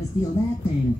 to steal that thing.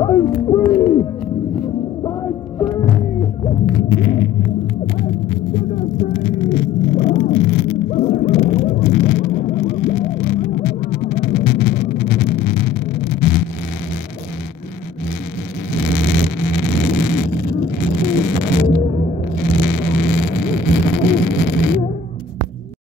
I'm free!